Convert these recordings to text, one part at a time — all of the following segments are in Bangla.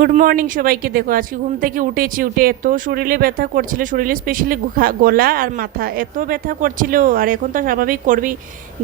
গুড মর্নিং সবাইকে। দেখো, আজকে ঘুম থেকে উঠেছি, উঠে এত শরীরে ব্যথা করছিল, শরীরে স্পেশালি গলা আর মাথা। এত ব্যথা করছিল, আর এখন তো স্বাভাবিক করবি।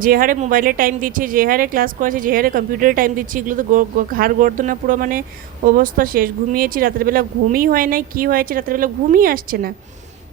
যে হারে মোবাইলে টাইম দিচ্ছে, যে হারে ক্লাস করেছে যে হারে কম্পিউটারে টাইম দিচ্ছে, এগুলো তো ঘাড় গর্দনা পুরো মানে অবস্থা শেষ। ঘুমিয়েছি, রাতের বেলা ঘুমই হয় নাই, কী হয়েছে, রাতের বেলা ঘুমই আসছে না।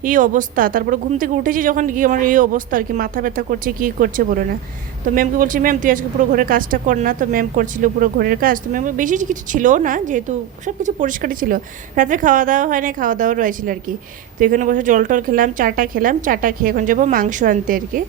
এই অবস্থা। তারপরে ঘুম থেকে উঠেছি, যখন কি আমার এই অবস্থা আর কি, মাথা ব্যথা করছে, কী করছে বলো না। তো ম্যামকে বলছি ম্যাম তুই আজকে পুরো ঘরের কাজটা কর না। তো ম্যাম করছিল পুরো ঘরের কাজ। তো ম্যাম বেশি কিছু ছিল না যেহেতু সব কিছু পরিষ্কারই ছিল। রাতে খাওয়া দাওয়া হয় না খাওয়া দাওয়া রয়েছিল আর কি। তো এখানে বসে জল টল খেলাম চাটা খেলাম চাটা খেয়ে এখন যাব মাংস আনতে আর কি।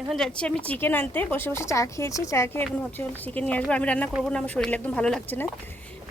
এখন যাচ্ছি আমি চিকেন আনতে। বসে বসে চা খেয়েছি চা খেয়ে এখন ভাবছি চিকেন নিয়ে আসব। আমি রান্না করব না আমার শরীর একদম ভালো লাগছে না।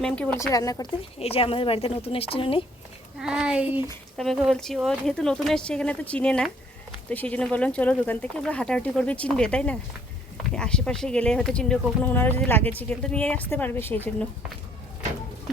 ম্যামকে বলছি রান্না করতে। এই যে আমাদের বাড়িতে নতুন এসছেন উনি। হাই। ওকে বলছি ও যেহেতু নতুন এসছে এখানে তো চিনে না। তো সেই জন্য বললাম চলো দোকান থেকে আমরা হাঁটাহাঁটি করবে চিনবে তাই না? আশেপাশে গেলে হয়তো চিনবে কখনো ওনারা যদি লাগে চিকেন তো নিয়ে আসতে পারবে সেই জন্য।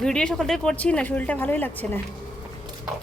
ভিডিও সকাল থেকে করছি না শরীরটা ভালোই লাগছে না।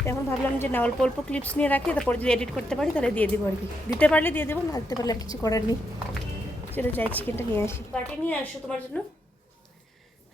এখন ভাবলাম যে না অল্প অল্প ক্লিপস নিয়ে রাখি তারপর যদি এডিট করতে পারি তাহলে দিয়ে দেবো আর কি। দিতে পারলে দিয়ে দেবো না দিতে পারলে আর কিছু করার নেই। চলো যাই চিকেনটা নিয়ে আসি। বাটি নিয়ে আসো তোমার জন্য।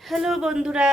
হ্যালো বন্ধুরা।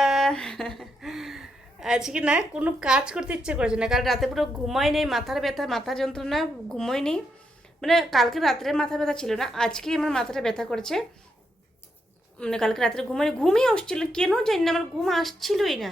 আজকে না কোনো কাজ করতে ইচ্ছে করছে না। কাল রাতে পুরো ঘুমোই নেই, মাথার ব্যথা, মাথা যন্ত্রণা, ঘুমোই নেই। মানে কালকে রাত্রে মাথা ব্যথা ছিল না আজকেই আমার মাথাটা ব্যথা করছে। মানে কালকে রাত্রে ঘুমাই ঘুমই আসছিল, কেন জানি না, আমার ঘুম আসছিলই না।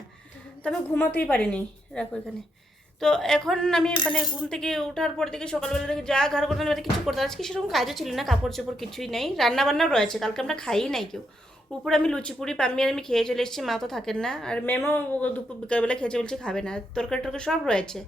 তো আমি ঘুমাতেই পারিনি রাখো এখানে। তো এখন আমি মানে ঘুম থেকে ওঠার পর থেকে সকালবেলা থেকে যা ঘর করতাম কিছু করতাম আজকে সেরকম কাজও ছিল না কাপড় চোপড় কিছুই নেই রান্না বান্নাও রয়েছে, কালকে আমরা খাই নাই কেউ। উপরে আমি লুচি পুরি, পাম্মি আর আমি খেয়ে চলে এসেছি, মা তো থাকেন না। আর ম্যামও দুপুর বিকালবেলা খেয়েছে বলছে খাবে না, তরকারি টরকারি সব রয়েছে।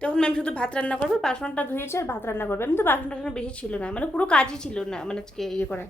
তখন ম্যাম শুধু ভাত রান্না করবে, বাসনটা ধুয়েছে আর ভাত রান্না করবে। আমি তো বাসন টাসন বেশি ছিল না মানে পুরো কাজই ছিল না মানে ইয়ে করার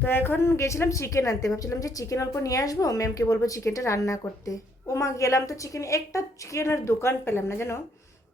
তো এখন গেছিলাম চিকেন আনতে, ভাবছিলাম যে চিকেন অল্প নিয়ে আসব, ম্যামকে বলব চিকেনটা রান্না করতে। ও মা, গেলাম তো চিকেন, একটা চিকেনের দোকান পেলাম না, জানো?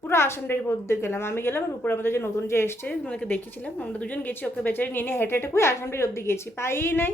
পুরো আসামডারির মধ্যে গেলাম। আমি গেলাম আর উপরে আমাদের যে নতুন যে এসছে তোমাকে দেখেছিলাম আমরা দুজন গেছি, ওকে বেচারি নিয়ে নিয়ে হেঁটে হেঁটে কই আসামডারি অব্দি গেছি। পাই নাই।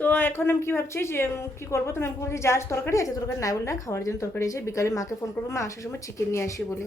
তো এখন আমি কি ভাবছি যে কি করব? তো আমি বলছি, যা তরকারি আছে, তরকারি নাই বলে না, খাওয়ার জন্য তরকারি আছে। বিকালে মাকে ফোন করব, মা আসার সময় চিকেন নিয়ে আসি বলে।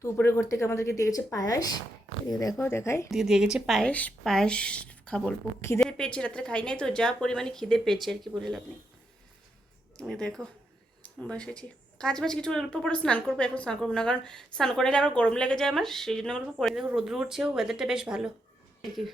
তো উপরের ঘর থেকে আমাদেরকে দিয়ে গেছে পায়েস। দেখো, দেখাই। দিয়ে দিয়ে গেছে পায়েস। পায়েস খাব বলব খিদে পেয়েছে, রাত্রে খাই নাই তো, যা পরিমাণে খিদে পেয়েছে আর কি, বলে লাভ নেই। দেখো, বসেছি। কাজ বাজ কিছু অল্প পরে স্নান করব, এখন স্নান করব না, কারণ স্নান করলে আবার গরম লেগে যায় আমার, সেই জন্য অল্প পরে দেখো রোদ্র উঠছে ওয়েদারটা বেশ ভালো আর কি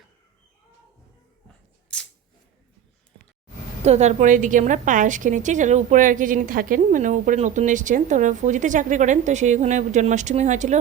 তো তারপরে এদিকে আমরা পায়েস নিচ্ছি যারা উপরে আর কি যিনি থাকেন মানে উপরে নতুন এসছেন, তো ওরা ফৌজিতে চাকরি করেন, তো সেইখানে জন্মাষ্টমী হয়েছিল,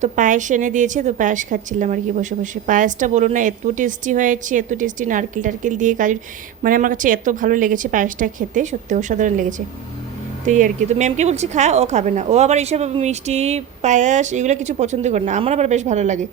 তো পায়েস এনে দিয়েছে, তো পায়েস খাচ্ছিলাম আর কি বসে বসে। পায়েসটা বলুন না, এত টেস্টি হয়েছে, এত টেস্টি নারকেল টারকেল দিয়ে কাজু মানে আমার কাছে এত ভালো লেগেছে পায়েসটা খেতে, সত্যি অসাধারণ লেগেছে। তো এই আর কি, তো ম্যামকে বলছি, খা, ও খাবে না। ও আবার এইসব মিষ্টি, পায়েস, এগুলো কিছু পছন্দ করে না, আমার আবার বেশ ভালো লাগে।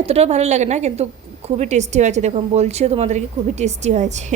এতটাও ভালো লাগে না, কিন্তু খুবই টেস্টি হয়েছে দেখুন বলছিও তোমাদেরকে খুবই টেস্টি হয়েছে।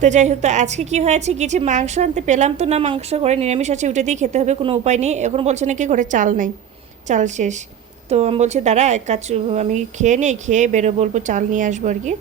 তো যাই হোক, তো আজকে কি হয়েছে গিয়েছি মাংস আনতে পেলাম তো না, মাংস ঘরে নিরামিষ আছে উঠে দিয়ে খেতে হবে, কোনো উপায় নেই। এখন বলছে নাকি ঘরে চাল নাই, চাল শেষ। তো আমি বলছি, দাঁড়া, এক কাজ আমি খেয়ে নেই, খেয়ে বেরো বলব চাল নিয়ে আসব আর কি।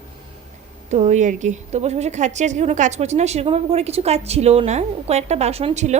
তো ওই আর কি। তো বসে বসে খাচ্ছি, আজকে কোনো কাজ করছি না, সেরকমভাবে ঘরে কিছু কাজ ছিলও না, কয়েকটা বাসন ছিল,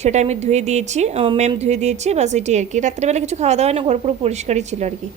সেটা আমি ধুয়ে দিয়েছি ম্যাম ধুয়ে দিয়েছি, বাস এটি আর কি। রাত্রেবেলা কিছু খাওয়া দাওয়া না, ঘর পুরো পরিষ্কারই ছিল আর কি।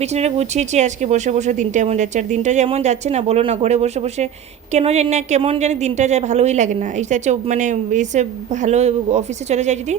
বিছানাটা গুছিয়েছি, আজকে বসে বসে দিনটা এমন যাচ্ছে। আর দিনটা যেমন যাচ্ছে না, বলো না, ঘরে বসে বসে কেন জানি না কেমন জানি দিনটা যায়, ভালোই লাগে না। এই যাচ্ছে মানে এসে ভালো অফিসে চলে যায় যদি,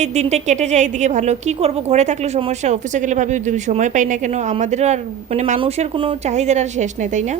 এই দিনটা কেটে যায় এইদিকে ভালো। কি করব, ঘরে থাকলে সমস্যা, অফিসে গেলে ভাবি সময় পাই না কেন, আমাদেরও আর মানে মানুষের কোনো চাহিদার আর শেষ নেই, তাই না?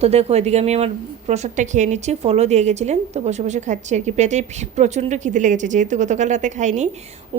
তো দেখো, এদিকে আমি আমার প্রসাদটা খেয়ে নিচ্ছি, ফলও দিয়ে গেছিলেন, তো বসে বসে খাচ্ছি আর কি। পেটে প্রচণ্ড খিদে লেগেছে, যেহেতু গতকাল রাতে খাইনি,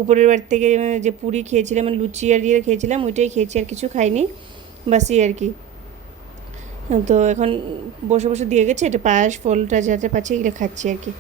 উপরের বাড়ি থেকে যে পুরি খেয়েছিলাম মানে লুচি আর ইয়ে খেয়েছিলাম, ওইটাই খেয়েছি আর কিছু খাইনি, বাসি আর কি। তো এখন বসে বসে দিয়ে গেছে, এটা পায়েস, ফলটা যেটা পাচ্ছি এগুলো খাচ্ছি আর কি।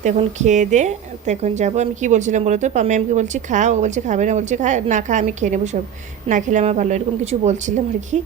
তো এখন খেয়ে দে, তো এখন যাব। আমি কী বলছিলাম বলো তো ম্যামকে বলছি, খা ও বলছে, খাবে না বলছে, খা না খা আমি খেয়ে নেব সব। না খেলে আমার ভালো, এরকম কিছু বলছিলাম আর কি।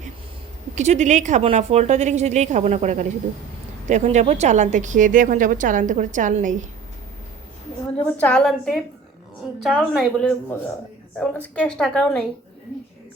কিছু দিলেই খাব না ফলটা দিলে কিছু দিলেই খাব না করে খালি শুধু। তো এখন যাব চাল আনতে খেয়ে দিয়ে এখন যাব চাল আনতে করে চাল নেই। এখন যাব চাল আনতে চাল নাই বলে আমার কাছে ক্যাশ টাকাও নেই।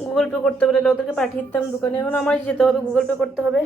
গুগল পে করতে বলে ওদেরকে পাঠিয়ে দিতাম দোকানে এখন আমারই যেতে হবে গুগল পে করতে হবে।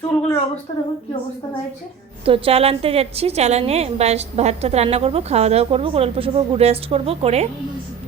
চুলগুলোর অবস্থা দেখো কি অবস্থা হয়েছে। তো চাল আনতে যাচ্ছি চাল আনে বাস ভাত রান্না করব খাওয়া দাওয়া করব করে অল্প স্বল্প রেস্ট করব করে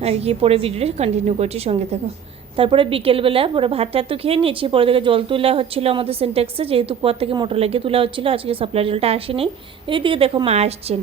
আর কি পরে ভিডিওটা কন্টিনিউ করছি, সঙ্গে থাকো। তারপরে বিকেলবেলা পরে ভাত টাত তো খেয়ে নিয়েছি, পরে থেকে জল তোলা হচ্ছিল আমাদের সিনটেক্সে যেহেতু কুয়ার থেকে মোটর লাগিয়ে তোলা হচ্ছিল, আজকে সাপ্লাই জলটা আসেনি। এইদিকে দেখো মা আসছেন।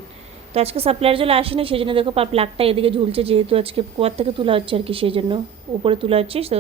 তো আজকে সাপ্লাইয়ের জল আসেনি সেই জন্য দেখো প্লাগটা এদিকে ঝুলছে, যেহেতু আজকে কুয়ার থেকে তোলা হচ্ছে আর কি সেই জন্য উপরে তোলা হচ্ছে। তো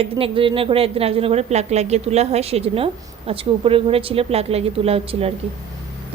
একদিন একজনের ঘরে, একদিন একজনের ঘরে প্লাগ লাগিয়ে তোলা হয় সেই জন্য আজকে উপরের ঘরে ছিল প্লাগ লাগিয়ে তোলা হচ্ছিল আর কি।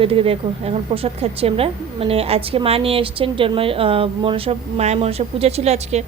এদিকে দেখো এখন প্রসাদ খাচ্ছি আমরা। মানে আজকে মা নিয়ে এসছেন জন্ম আহ, মনসা মায়ের মনসা পূজা ছিল আজকে।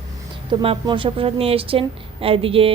তো মা মনসা প্রসাদ নিয়ে এসছেন। এদিকে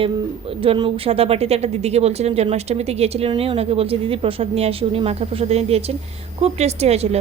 জন্ম সাদা বাটিতে একটা দিদিকে বলছিলাম জন্মাষ্টমীতে গিয়েছিলেন উনি। ওনাকে বলছি দিদি প্রসাদ নিয়ে আসি। উনি মাখা প্রসাদ এনে দিয়েছেন। খুব টেস্টি হয়েছিল।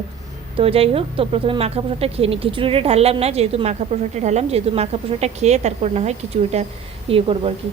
তো যাই হোক তো প্রথমে মাখা প্রসাদটা খেয়ে নিই। খিচুড়িটা ঢাললাম না যেহেতু মাখা প্রসাদটা ঢাললাম যেহেতু মাখা প্রসাদটা খেয়ে তারপর না হয় খিচুড়িটা ইয়ে করব আর কি।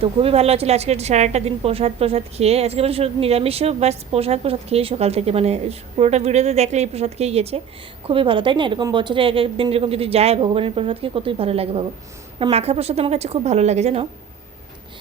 তো খুবই ভালো ছিল আজকে সারাটা দিন প্রসাদ প্রসাদ খেয়ে, আজকে মানে শুধু নিরামিষও বাস প্রসাদ প্রসাদ খেয়ে সকাল থেকে মানে পুরোটা ভিডিওতে দেখলে এই প্রসাদ খেয়ে গেছে। খুবই ভালো, তাই না? এরকম বছরে এক এক দিন এরকম যদি যায় ভগবানের প্রসাদ খেয়ে, কতই ভালো লাগে ভাবো আর মাখা প্রসাদ আমার কাছে খুব ভালো লাগে, জানো?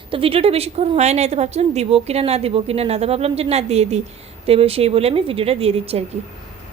তো ভিডিওটা বেশিক্ষণ হয় না তো ভাবছিলাম দিব কিনা না না দিব কিনা, না তো ভাবলাম যে না, দিয়ে দিই। তো এবার সেই বলে আমি ভিডিওটা দিয়ে দিচ্ছি আর কি।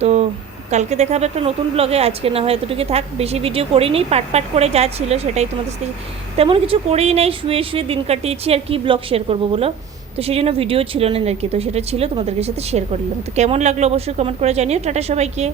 তো কালকে দেখা হবে একটা নতুন ব্লগে আজকে না হয় এতটুকু থাক, বেশি ভিডিও করিনি, পাট পাট করে যা ছিল সেটাই তোমাদের সাথে তেমন কিছু করেই নাই, শুয়ে শুয়ে দিন কাটিয়েছি। আর কি ব্লগ শেয়ার করব বলো? তো সেই জন্য ভিডিও ছিল না আর কি তো সেটা ছিল তোমাদেরকে সাথে শেয়ার করলাম। তো কেমন লাগল অবশ্যই কমেন্ট করে জানিও। টাটা সবাইকে।